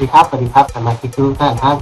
ดีครับสวัสดีครับสมาชิกทุกท่านครับ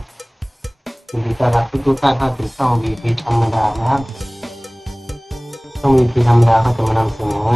ยินดีต้อนรับทุกท่านเข้าสู่ช่องวีพีธรรมดานะครับช่องวีพีธรรมดาก็จะมานำเสนอ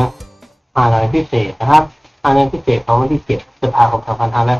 อะไรพิเศษนะครับอะไรพิเศษของวันที่7พฤษภาคม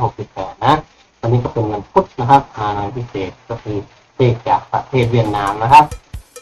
2568นะวันนี้ก็เป็นวันพุธนะครับอะไรพิเศษก็คือเลขจากประเทศเวียดนามนะครับ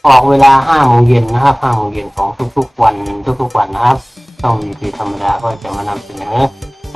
ออกเวลา5โมงเย็นนะครับ5โมงเย็นของทุกๆวันทุกๆวันนะครับช่องวีพีธรรมดาก็จะมานำเสนอ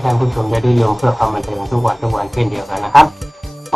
ท่านผู้ชมได้ดูยมเพื่อความบันเทิงทุกวันทุกวันเช่นเดียวกันนะครับ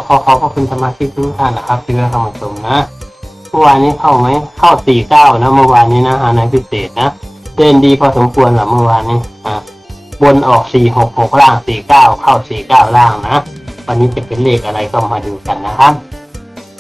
ขอขอบพระคุณสมาชิกทุกท่านนะครับที่ได้เข้ามาชมนะเมื่อวานนี้เข้าไหมเข้าสี่เก้านะเมื่อวานนี้นะฮาในพิเศษนะเด่นดีพอสมควรหละเมื่อวานนี้อ่าบนออกสี่หกหกล่างสี่เก้าเข้าสี่เก้าล่างนะวันนี้จะเป็นเลขอะไรก็มาดูกันนะครับ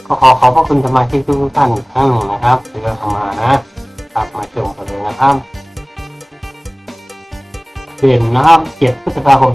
ก็ขอขอบพระคุณสมาชิกทุกท่านอีกครั้งหนึ่งนะครับที่ได้เข้ามานะครับมาชมกันเลยนะครับ เด่นนะครับ7พฤษภาคม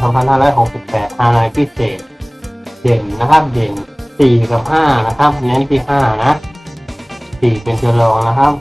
2568ฮานายพิเศษ เด่นนะครับ เด่น4กับ5นะครับ เน้นที่5นะ4เป็นตัวรองนะครับ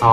เอา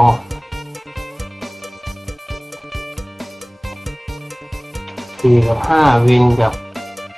สี่กับห้าวินกับ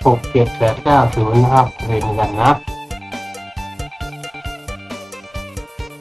หกเจ็ดแปดเก้าศูนย์นะครับเวินกันนะ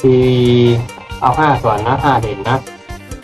สี่เอาห้าก่อนนะห้าเด่นนะ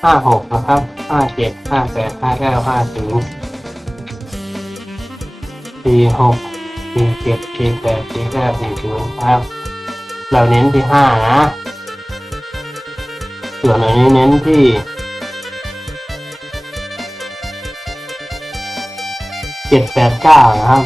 ห้าหกนะครับห้าเจ็ดห้าแปดห้าเก้าห้าศูนย์สี่หกสี่เจ็ดสี่แปดสี่เก้าสี่ศูนย์ครับ เราเน้นที่ห้านะ ส่วนอันนี้เน้นที่เจ็ดแปดเก้านะครับ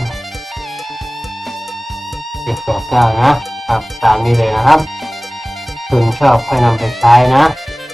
เจ็ดแปดเก้านะครับ ตามนี้เลยนะครับคุณชอบค่อยนำไปใช้นะ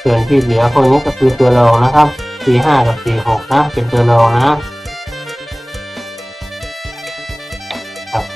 ส่วนที่เหลือพวกนี้ก็คือตัวรองนะครับ4 5กับ4 6นะ เป็นตัวรองนะครับ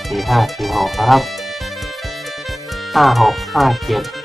4 5 4 6นะครับ 5 6 5 7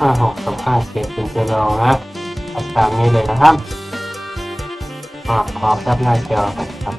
5 6กับ5 7เป็นตัวรองนะตามนี้เลยนะครับอ่าขอแคปหน้าจอครับ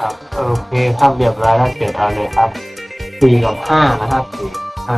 ครับโอเคครับเรียบร้อยแล้วเกิดเอาเลยครับสี่กับห้านะครับสี่ห้า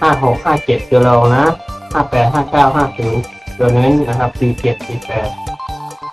ห้าหกห้าเจ็ดตัวเรานะห้าแปดห้าเก้าห้าศูนย์ตัวเน้นนะครับสี่เจ็ดสี่แปด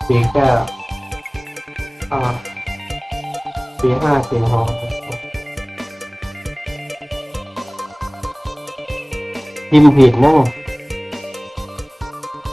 สี่เก้าสี่ห้าสี่หกพิมพ์ผิดนะ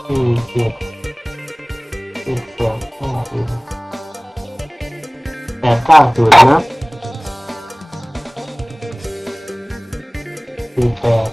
สี่เจ็ดสี่แปดห้าศูนย์ แปดเก้าศูนย์นะสี่แปด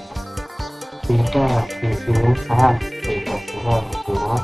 สี่เก้าสี่ศูนย์ห้าสี่แปดสี่เก้าศูนย์นะ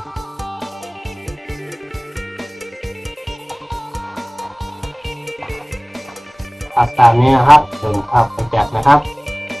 ครับตามนี้นะครับเดินภาพไปจัดนะครับ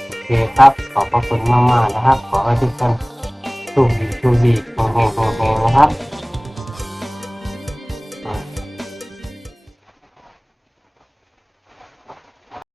โอเคครับขอบพระคุณมากๆนะครับ ขอให้ทุกท่านโชคดีโชคดีโฮงโฮงโฮงนะครับ